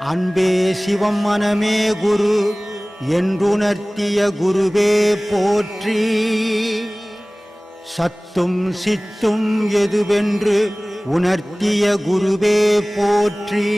அன்பே சிவம் மனமே குரு என்றுணர்த்திய குருவே போற்றி. சத்தும் சித்தும் எதுவென்று உணர்த்திய குருவே போற்றி.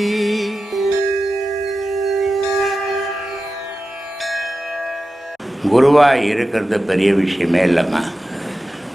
குருவாக இருக்கிறது பெரிய விஷயமே இல்லைம்மா.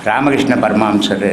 ராமகிருஷ்ண பரமஹம்சர்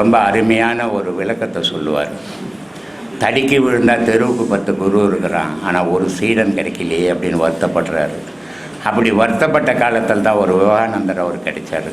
ரொம்ப அருமையான ஒரு விளக்கத்தை சொல்லுவார். தடுக்கி விழுந்தால் தெருவுக்கு பத்து குரு இருக்கிறான் ஆனால் ஒரு சீடன் கிடைக்கலையே அப்படின்னு வருத்தப்படுறாரு. அப்படி வருத்தப்பட்ட காலத்தில் தான் ஒரு விவேகானந்தர் அவர் கிடைச்சாரு.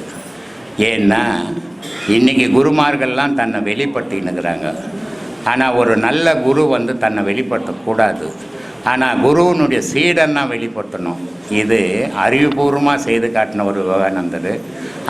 ஏன்னா இன்றைக்கி குருமார்கள்லாம் தன்னை வெளிப்படுத்தின்னுக்கிறாங்க. ஆனால் ஒரு நல்ல குரு வந்து தன்னை வெளிப்படுத்தக்கூடாது. ஆனால் குருவனுடைய சீடன்னா தான் வெளிப்படுத்தணும். இது அறிவுபூர்வமாக செய்து காட்டின ஒரு விவேகானந்தர்.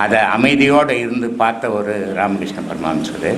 அதை அமைதியோடு இருந்து பார்த்த ஒரு ராமகிருஷ்ண பரமஹம்சர்.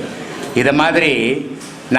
இதை மாதிரி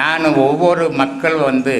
நான் ஒவ்வொரு மக்கள் வந்து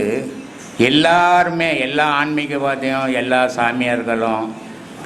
எல்லாருமே எல்லா ஆன்மீகவாதியும் எல்லா சாமியார்களும்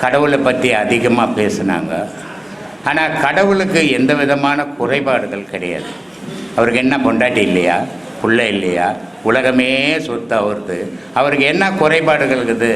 கடவுளை பற்றி அதிகமாக பேசுனாங்க. ஆனால் கடவுளுக்கு எந்த விதமான குறைபாடுகள் கிடையாது. அவருக்கு என்ன பொண்டாட்டி இல்லையா? புள்ள இல்லையா? உலகமே சொத்தவருது அவருக்கு என்ன குறைபாடுகள் இருக்குது?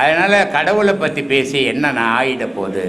அதனால் கடவுளை பற்றி பேசி என்ன நான் ஆகிட போகுது?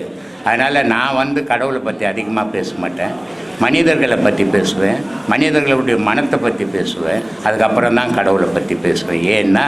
அதனால் நான் வந்து கடவுளை பற்றி அதிகமாக பேச மாட்டேன். மனிதர்களை பற்றி பேசுவேன். மனிதர்களுடைய மனத்தை பற்றி பேசுவேன். அதுக்கப்புறம் தான் கடவுளை பற்றி பேசுவேன். ஏன்னா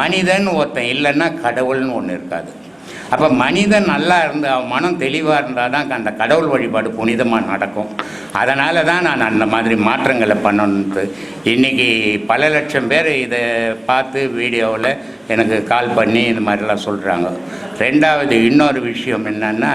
மனிதன் ஒருத்தன் இல்லைன்னா கடவுள்னு ஒன்று இருக்காது. அப்போ மனிதன் நல்லா இருந்து அவன் மனம் தெளிவாக இருந்தால் தான் அந்த கடவுள் வழிபாடு புனிதமாக நடக்கும். அதனால தான் நான் அந்த மாதிரி மாற்றங்களை பண்ணணுன்ட்டு இன்றைக்கி பல லட்சம் பேர் இதை பார்த்து வீடியோவில் எனக்கு கால் பண்ணி இந்த மாதிரிலாம் சொல்கிறாங்க ரெண்டாவது இன்னொரு விஷயம் என்னென்னா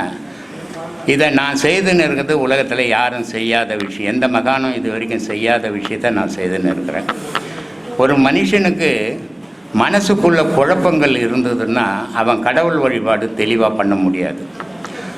இதை நான் செய்துன்னு இருக்கிறது உலகத்தில் யாரும் செய்யாத விஷயம். எந்த மகானும் இது வரைக்கும் செய்யாத விஷயத்தை நான் செய்துன்னு இருக்கிறேன். ஒரு மனுஷனுக்கு மனசுக்குள்ள குழப்பங்கள் இருந்ததுன்னா அவன் கடவுள் வழிபாடு தெளிவாக பண்ண முடியாது.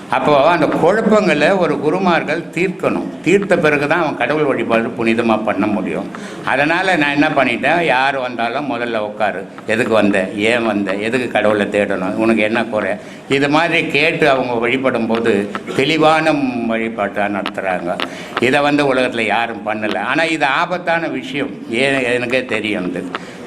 அப்போது அந்த குழப்பங்களை ஒரு குருமார்கள் தீர்க்கணும். தீர்த்த பிறகு தான் அவன் கடவுள் வழிபாடு புனிதமாக பண்ண முடியும். அதனால் நான் என்ன பண்ணிட்டேன்? யார் வந்தாலும் முதல்ல உட்காரு. எதுக்கு வந்த? ஏன் வந்த? எதுக்கு கடவுளை தேடணும்? உனக்கு என்ன குறை? இது மாதிரி கேட்டு அவங்க வழிபடும் போது தெளிவான வழிபாட்டாக நடத்துகிறாங்க இதை வந்து உலகத்தில் யாரும் பண்ணலை. ஆனால் இது ஆபத்தான விஷயம். ஏன்? எனக்கே தெரியும் இது.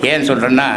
ஏன் சொல்கிறேன்னா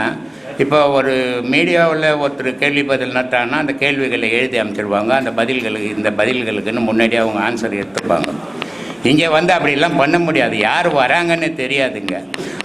இப்போ ஒரு மீடியாவில் ஒருத்தர் கேள்வி பதில் நட்டாங்கன்னா அந்த கேள்விகளை எழுதி அமைச்சிடுவாங்க அந்த பதில்களுக்கு இந்த பதில்களுக்குன்னு முன்னாடியே அவங்க ஆன்சர் எடுத்துப்பாங்க. இங்கே வந்து அப்படிலாம் பண்ண முடியாது. யார் வராங்கன்னு தெரியாதுங்க.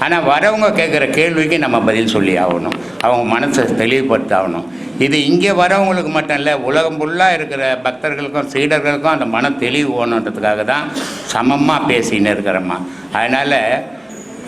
ஆனால் வரவங்க கேட்குற கேள்விக்கு நம்ம பதில் சொல்லி ஆகணும். அவங்க மனசை தெளிவுபடுத்த ஆகணும் இது இங்கே வரவங்களுக்கு மட்டும் இல்லை உலகம் ஃபுல்லாக இருக்கிற பக்தர்களுக்கும் சீடர்களுக்கும் அந்த மன தெளிவு ஓணுன்றதுக்காக தான் சமமாக பேசின்னு இருக்கிறோம்மா அதனால்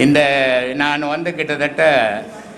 இந்த நான் வந்து கிட்டத்தட்ட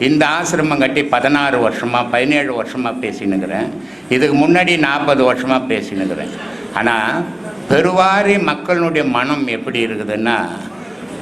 இந்த ஆசிரமம் கட்டி பதினாறு வருஷமாக பதினேழு வருஷமாக பேசினுக்கிறேன். இதுக்கு முன்னாடி நாற்பது வருஷமாக பேசினுக்கிறேன். ஆனால் பெருவாரி மக்களுடைய மனம் எப்படி இருக்குதுன்னா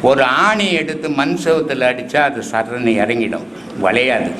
ஒரு ஆணி எடுத்து மண் செவத்தில் அடித்தா அது சரணி இறங்கிடும் வளையாது.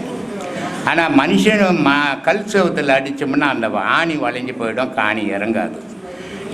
ஆனால் மனுஷன் ம கல் செவத்தில் அடித்தோம்னா அந்த ஆணி வளைஞ்சு போயிடும் காணி இறங்காது.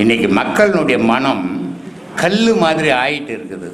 இன்றைக்கி மக்களுடைய மனம் கல் மாதிரி ஆயிட்டு இருக்குது.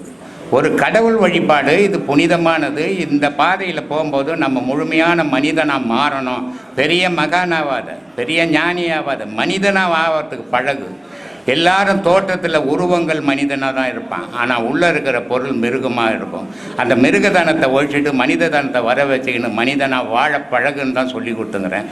ஒரு கடவுள் வழிபாடு இது புனிதமானது. இந்த பாதையில் போகும்போது நம்ம முழுமையான மனிதனாக மாறணும். பெரிய மகானாவாத பெரிய ஞானியாவாத மனிதனாக ஆகிறதுக்கு பழகு. எல்லாரும் தோட்டத்தில் உருவங்கள் மனிதனாக தான் இருப்பான். ஆனால் உள்ளே இருக்கிற பொருள் மிருகமாக இருக்கும். அந்த மிருகதனத்தை ஒழிச்சிட்டு மனிததனத்தை வர வச்சுக்கின்னு மனிதனாக வாழ பழகுன்னு தான் சொல்லி கொடுத்துங்கிறேன்.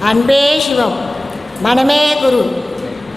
அன்பே சிவம் மனமே குரு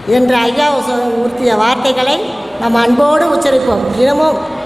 என்று ஐயா சொ- உறுத்திய வார்த்தைகளை நம்ம அன்போடு உச்சரிப்போம். தினமும்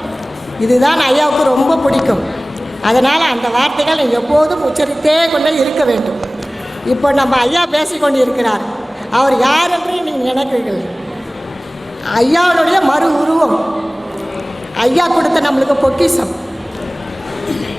இதுதான் ஐயாவுக்கு ரொம்ப பிடிக்கும். அதனால் அந்த வார்த்தைகள் எப்போதும் உச்சரித்தே கொண்டே இருக்க வேண்டும். இப்போ நம்ம ஐயா பேசிக்கொண்டு இருக்கிறார் அவர் யார் என்று நீங்கள் நினைக்கிறீர்கள்? ஐயாவுடைய மறு உருவம். ஐயா கொடுத்த நம்மளுக்கு பொக்கிஷம்.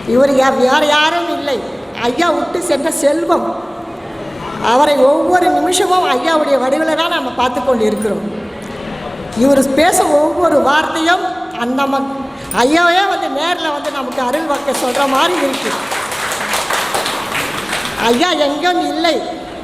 இவர் யா- வேறு யாரும் இல்லை. ஐயா விட்டு சென்ற செல்வம். அவரை ஒவ்வொரு நிமிஷமும் ஐயாவுடைய வடிவில் தான் நம்ம பார்த்து கொண்டு இருக்கிறோம் இவர் பேசும் ஒவ்வொரு வார்த்தையும் அந்த ஐயாவே வந்து நேரில் வந்து நமக்கு அருள் வாக்க சொல்கிற மாதிரி இருக்கு. ஐயா எங்கும் இல்லை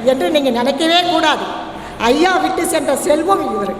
என்று நீங்கள் நினைக்கவே கூடாது. ஐயா விட்டு சென்ற செல்வம் இவர்.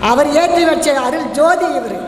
அவர் ஏற்றி வச்ச அருள் ஜோதி இவர்.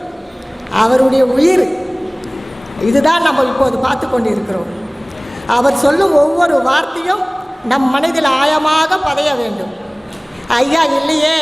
அவருடைய உயிர். இதுதான் நம்ம இப்போது பார்த்து கொண்டு இருக்கிறோம் அவர் சொல்லும் ஒவ்வொரு வார்த்தையும் நம் மனதில் ஆழமாக பதைய வேண்டும். ஐயா இல்லையே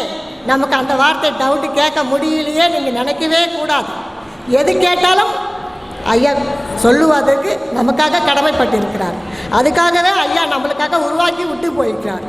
நமக்கு அந்த வார்த்தை டவுட்டு கேட்க முடியலையே நீங்கள் நினைக்கவே கூடாது. எது கேட்டாலும் ஐயா சொல்லுவதற்கு நமக்காக கடமைப்பட்டிருக்கிறார். அதுக்காகவே ஐயா நம்மளுக்காக உருவாக்கி விட்டு போயிருக்கிறார்.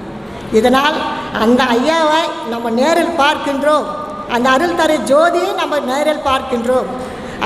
இதனால் அந்த ஐயாவை நம்ம நேரில் பார்க்கின்றோம். அந்த அருள் தரு ஜோதியை நம்ம நேரில் பார்க்கின்றோம்.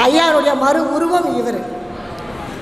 ஐயாவுடைய மறு உருவம் இவர்.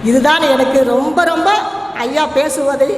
இதுதான் எனக்கு ரொம்ப ரொம்ப ஐயா பேசுவதை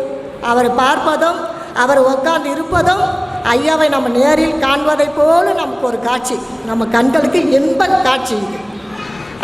அவர் பார்ப்பதும் அவர் உட்கார்ந்து இருப்பதும் ஐயாவை நம்ம நேரில் காண்பதைப் போல நமக்கு ஒரு காட்சி. நம்ம கண்களுக்கு இன்ப காட்சி இது.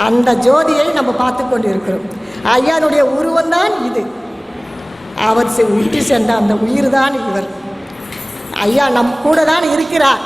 அந்த ஜோதியை நம்ம பார்த்து கொண்டு இருக்கிறோம் ஐயானுடைய உருவம்தான் இது. அவர் செ- விட்டு சென்ற அந்த உயிர் தான் இவர். ஐயா நம் கூட தான் இருக்கிறார்.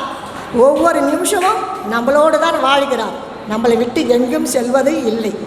ஒவ்வொரு நிமிஷமும் நம்மளோடு தான் வாழ்கிறார். நம்மளை விட்டு எங்கும் செல்வது இல்லை.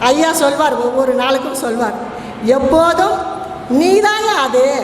ஐயா சொல்வார் ஒவ்வொரு நாளுக்கும் சொல்வார் எப்போதும் நீதாங்க அது?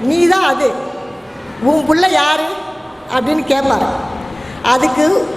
நீ தான் அது? உன் பிள்ளை யாரு? அப்படின்னு கேட்பார். அதுக்கு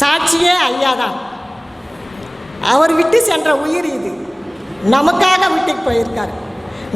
சாட்சியே ஐயா தான் அவர் விட்டு சென்ற உயிர் இது. நமக்காக விட்டு போயிருக்கார்.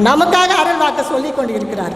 நமக்காக அருள் வாக்க சொல்லி கொண்டு இருக்கிறார்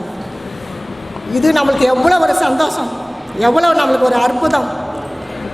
இது நம்மளுக்கு எவ்வளோ ஒரு சந்தோஷம். எவ்வளோ நம்மளுக்கு ஒரு அற்புதம்.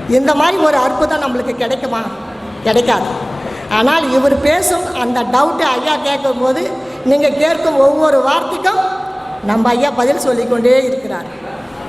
இந்த மாதிரி ஒரு அற்புதம் நம்மளுக்கு கிடைக்குமா? கிடைக்காது. ஆனால் இவர் பேசும் அந்த டவுட்டு ஐயா கேட்கும்போது நீங்கள் கேட்கும் ஒவ்வொரு வார்த்தைக்கும் நம்ம ஐயா பதில் சொல்லிக்கொண்டே இருக்கிறார்.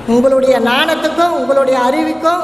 உங்களுடைய நாணத்துக்கும் உங்களுடைய அறிவுக்கும்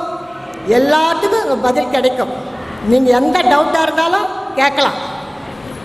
எல்லாத்துக்கும் பதில் கிடைக்கும். நீங்கள் எந்த டவுட்டாக இருந்தாலும் கேட்கலாம்.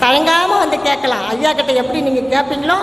தயங்காமல் வந்து கேட்கலாம். ஐயா கிட்ட எப்படி நீங்கள் கேட்பீங்களோ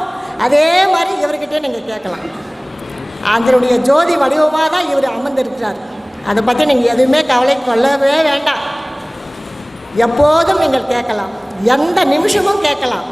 அதே மாதிரி இவர்கிட்டே நீங்கள் கேட்கலாம். அதனுடைய ஜோதி வடிவமாக தான் இவர் அமர்ந்திருக்கிறார். அதை பற்றி நீங்கள் எதுவுமே கவலை கொள்ளவே வேண்டாம். எப்போதும் நீங்கள் கேட்கலாம். எந்த நிமிஷமும் கேட்கலாம்.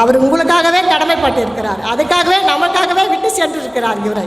அவர் உங்களுக்காகவே கடமைப்பட்டு இருக்கிறார் அதுக்காகவே நமக்காகவே விட்டு சென்று இருக்கிறார் இவரை.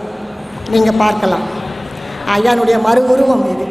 நீங்கள் பார்க்கலாம். ஐயானுடைய மறு உருவம் இது.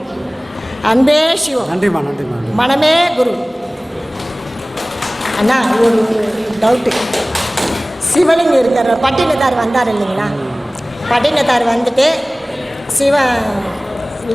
அன்பே சிவம். நன்றிம்மா நன்றிம்மா. நன்றி மனமே குரு. அண்ணா ஒரு டவுட்டு சிவலிங்கம் இருக்கிற பட்டினத்தார் வந்தார் இல்லைங்களா? பட்டினத்தார் வந்துட்டு சிவ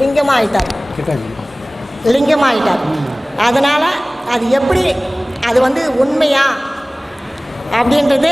லிங்கமாயிட்டார். கிட்டாங்க லிங்கமாயிட்டார். அதனால் அது எப்படி அது வந்து உண்மையா? அப்படின்றது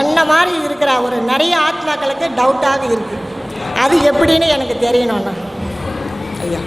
என்ன மாதிரி இருக்கிற ஒரு நிறைய ஆத்மாக்களுக்கு டவுட்டாக இருக்குது அது எப்படின்னு எனக்கு தெரியணும்ண்ணா.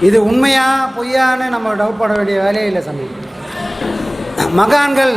இது உண்மையா பொய்யான்னு நம்ம டவுட் பட வேண்டிய வேலையே இல்லை சாமி. மகான்கள்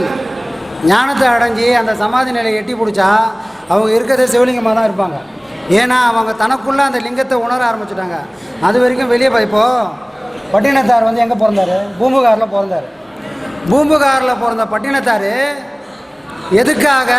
ஞானத்தை அடைஞ்சி அந்த சமாதி நிலையை எட்டி பிடிச்சா அவங்க இருக்கிறதே சிவலிங்கமாக தான் இருப்பாங்க. ஏன்னா அவங்க தனக்குள்ளே அந்த லிங்கத்தை உணர ஆரம்பிச்சிட்டாங்க. அது வரைக்கும் வெளியே போய் பட்டினத்தார் வந்து எங்கே பிறந்தார்? பூம்புகாரில் பிறந்தார். பூம்புகாரில் பிறந்த பட்டினத்தார் எதுக்காக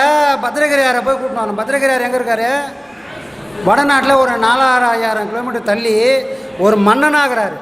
பத்திரகிரியாரை போய் கூட்டினு வரணும்? பத்திரகிரியார் எங்கே இருக்கார்? வடநாட்டில் ஒரு நாலாயிரம் ஐயாயிரம் கிலோமீட்டர் தள்ளி ஒரு மன்னனாகிறாரு.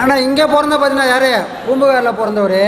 ஆனால் இங்கே பிறந்த பார்த்தீங்கன்னா யார்? பூம்புகாரில் பிறந்தவர்.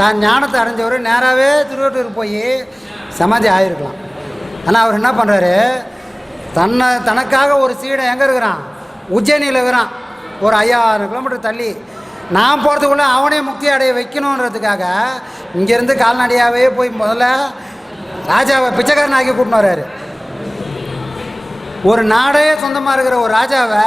தான் ஞானத்தை அடைஞ்சவர். நேராகவே திருவட்டூர் போய் சமாதி ஆகிருக்கலாம் ஆனால் அவர் என்ன பண்ணுறாரு தன்னை தனக்காக ஒரு சீடை எங்கே இருக்கிறான்? உஜ்ஜயினியில் இருக்கிறான். ஒரு ஐயாயிரம் கிலோமீட்டர் தள்ளி. நான் போகிறதுக்குள்ளே அவனே முக்தி அடைய வைக்கணுன்றதுக்காக இங்கேருந்து கால்நடையாகவே போய் முதல்ல ராஜாவை பிச்சைக்காரன் ஆக்கி கூட்டின்னு வர்றாரு. ஒரு நாடே சொந்தமாக இருக்கிற ஒரு ராஜாவை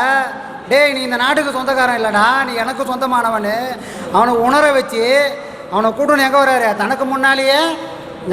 டேய் நீ இந்த நாட்டுக்கு சொந்தக்காரன் இல்லைடா நீ எனக்கு சொந்தமானவன். அவனை உணர வச்சு அவனை கூட்டணும் எங்கே வர்றாரு? தனக்கு முன்னாலேயே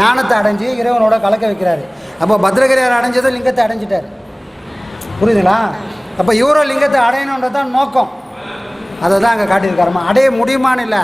ஞானத்தை அடைஞ்சு இறைவனோட கலக்க வைக்கிறாரு. அப்போ பத்ரகிரியார் அடைஞ்சதும் லிங்கத்தை அடைஞ்சிட்டார். புரியுதுங்களா? அப்போ இவரோ லிங்கத்தை அடையணுன்றது தான் நோக்கம். அதை தான் அங்கே காட்டியிருக்காருமா அடைய முடியுமான்னு இல்லை.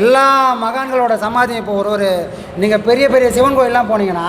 எல்லா மகான்களோட சமாதியும் இப்போ ஒரு ஒரு நீங்கள் பெரிய பெரிய சிவன் கோயிலெலாம் போனீங்கன்னா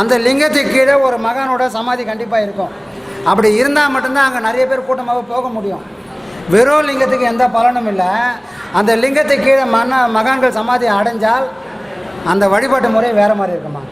அந்த லிங்கத்துக்கு கீழே ஒரு மகானோட சமாதி கண்டிப்பாக இருக்கும். அப்படி இருந்தால் மட்டும்தான் அங்கே நிறைய பேர் கூட்டமாக போக முடியும். வெறும் லிங்கத்துக்கு எந்த பலனும் இல்லை. அந்த லிங்கத்துக்கு கீழே மன்ன மகான்கள் சமாதி அடைஞ்சால் அந்த வழிபாட்டு முறை வேறு மாதிரி இருக்குமா?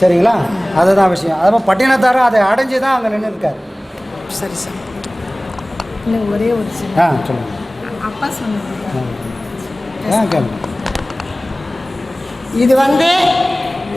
சரிங்களா? அதுதான் விஷயம். அதுவும் பட்டினத்தாரும் அதை அடைஞ்சு தான் அங்கே நின்று இருக்கார் சரி. சார் ஒரே ஒரு ஆ சொல்லுங்கள் அப்பா சொன்னது இது வந்து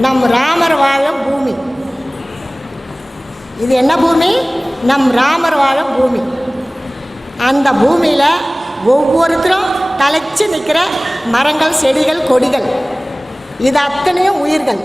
நம் ராமர் வாழும் பூமி. இது என்ன பூமி? நம் ராமர் வாழும் பூமி. அந்த பூமியில் ஒவ்வொருத்தரும் தலைச்சு நிற்கிற மரங்கள் செடிகள் கொடிகள். இது அத்தனையும் உயிர்கள்.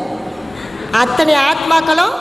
அத்தனை ஆத்மாக்களும்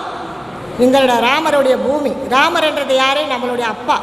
எங்களோட ராமருடைய பூமி. ராமர்ன்றது யாரு? நம்மளுடைய அப்பா.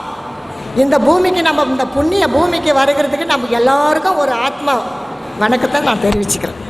இந்த பூமிக்கு நம்ம இந்த புண்ணிய பூமிக்கு வருகிறதுக்கு நம்ம எல்லாருக்கும் ஒரு ஆத்மா வணக்கத்தை நான் தெரிவிச்சுக்கிறேன்.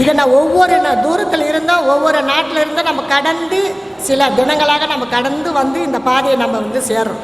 இதை நான் ஒவ்வொரு நான் தூரத்தில் இருந்தோம் ஒவ்வொரு நாட்டில் இருந்தால் நம்ம கடந்து சில தினங்களாக நம்ம கடந்து வந்து இந்த பாதையை நம்ம வந்து சேர்றோம்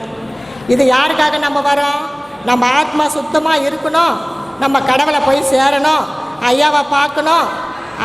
இது யாருக்காக நம்ம வரோம்? நம்ம ஆத்மா சுத்தமாக இருக்கணும். நம்ம கடவுளை போய் சேரணும். ஐயாவை பார்க்கணும்.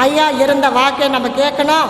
ஐயா இருந்த வாக்கை நம்ம கேட்கணும்.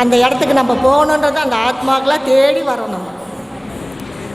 அந்த இடத்துக்கு நம்ம போகணுன்றது அந்த ஆத்மாக்களை தேடி வரோம் நம்ம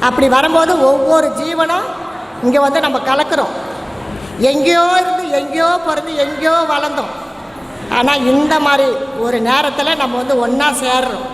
அப்படி வரும்போது ஒவ்வொரு ஜீவனும் இங்கே வந்து நம்ம கலக்கிறோம். எங்கேயோ இருந்து எங்கேயோ பிறந்து எங்கேயோ வளர்ந்தோம். ஆனால் இந்த மாதிரி ஒரு நேரத்தில் நம்ம வந்து ஒன்றா சேர்றோம்.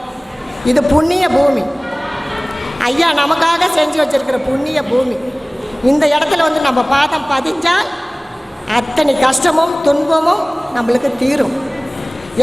இது புண்ணிய பூமி. ஐயா நமக்காக செஞ்சு வச்சுருக்கிற புண்ணிய பூமி. இந்த இடத்துல வந்து நம்ம பாதம் பதிஞ்சால் அத்தனை கஷ்டமும் துன்பமும் நம்மளுக்கு தீரும்.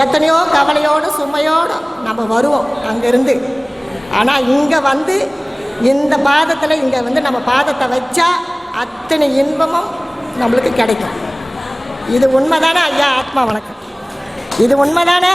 எத்தனையோ கவலையோடு சுமையோடு நம்ம வருவோம் அங்கேருந்து. ஆனால் இங்கே வந்து இந்த பாதத்தில் இங்கே வந்து நம்ம பாதத்தை வச்சா அத்தனை இன்பமும் நம்மளுக்கு கிடைக்கும். இது உண்மைதானே ஐயா ஆத்மா வணக்கம். இது உண்மைதானே?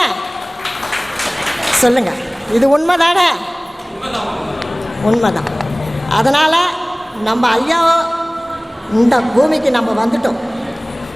சொல்லுங்க. இது உண்மைதானே? உண்மைதான். அதனால் நம்ம ஐயா இந்த பூமிக்கு நம்ம வந்துட்டோம்.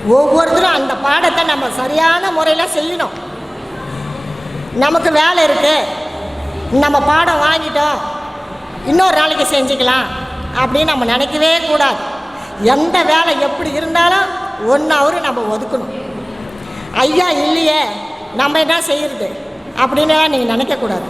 ஒவ்வொருத்தரும் அந்த பாடத்தை நம்ம சரியான முறையில் செய்யணும். நமக்கு வேலை இருக்கு. நம்ம பாடம் வாங்கிட்டோம். இன்னொரு நாளைக்கு செஞ்சுக்கலாம் அப்படின்னு நம்ம நினைக்கவே கூடாது. எந்த வேலை எப்படி இருந்தாலும் ஒன் ஹவர் நம்ம ஒதுக்கணும். ஐயா இல்லையே நம்ம என்ன செய்கிறது அப்படின்னு நீங்கள் நினைக்கக்கூடாது.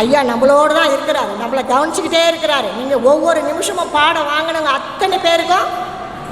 ஐயா நம்மளோடு தான் இருக்கிறாரு நம்மளை கவனிச்சுக்கிட்டே இருக்கிறாரு. நீங்கள் ஒவ்வொரு நிமிஷமும் பாடம் வாங்கினவங்க அத்தனை பேருக்கும்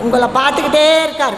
உங்களை பார்த்துக்கிட்டே இருக்கார்.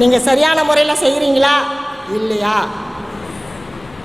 நீங்கள் சரியான முறையில் செய்கிறீங்களா இல்லையா?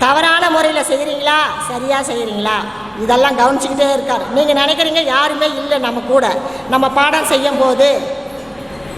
தவறான முறையில் செய்கிறீங்களா சரியாக செய்கிறீங்களா இதெல்லாம் கவனிச்சுக்கிட்டே இருக்கார். நீங்கள் நினைக்கிறீங்க யாருமே இல்லை நம்ம கூட. நம்ம பாடம் செய்யும் போது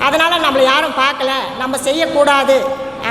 அதனால் நம்மளை யாரும் பார்க்கல. நம்ம செய்யக்கூடாது.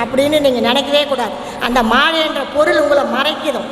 அப்படின்னு நீங்கள் நினைக்கவே கூடாது. அந்த மாலை என்ற பொருள் உங்களை மறைக்கிதும்.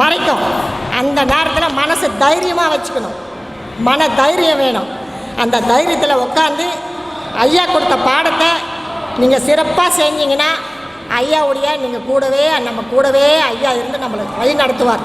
மறைக்கும். அந்த நேரத்தில் மனசு தைரியமாக வச்சுக்கணும். மன தைரியம் வேணும். அந்த தைரியத்தில் உட்காந்து ஐயா கொடுத்த பாடத்தை நீங்கள் சிறப்பாக செஞ்சீங்கன்னா ஐயாவுடைய நீங்கள் கூடவே நம்ம கூடவே ஐயா இருந்து நம்மளை வழி நடத்துவார்.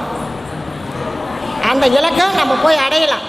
அந்த இலக்கை நம்ம போய் அடையலாம்.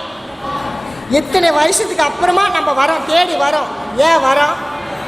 இத்தனை வருஷத்துக்கு அப்புறமா நம்ம வரோம் தேடி வரோம். ஏன் வரோம்?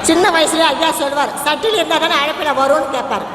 சின்ன வயசுலேயே ஐயா சொல்வார் சட்டில் இருந்தால் தானே அழைப்பில் வரும்னு கேட்பார்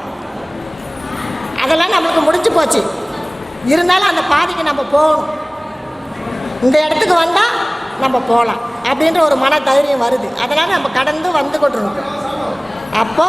அதெல்லாம் நம்மளுக்கு முடிஞ்சு போச்சு. இருந்தாலும் அந்த பாதைக்கு நம்ம போகணும். இந்த இடத்துக்கு வந்தால் நம்ம போகலாம் அப்படின்ற ஒரு மன தைரியம் வருது. அதனால் நம்ம கடந்து வந்து கொண்டிருக்கோம். அப்போ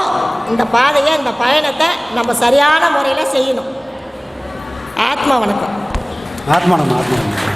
இந்த பாதையை இந்த பயணத்தை நம்ம சரியான முறையில் செய்யணும். ஆத்மா வணக்கம். ஆத்மா ஆத்மானம்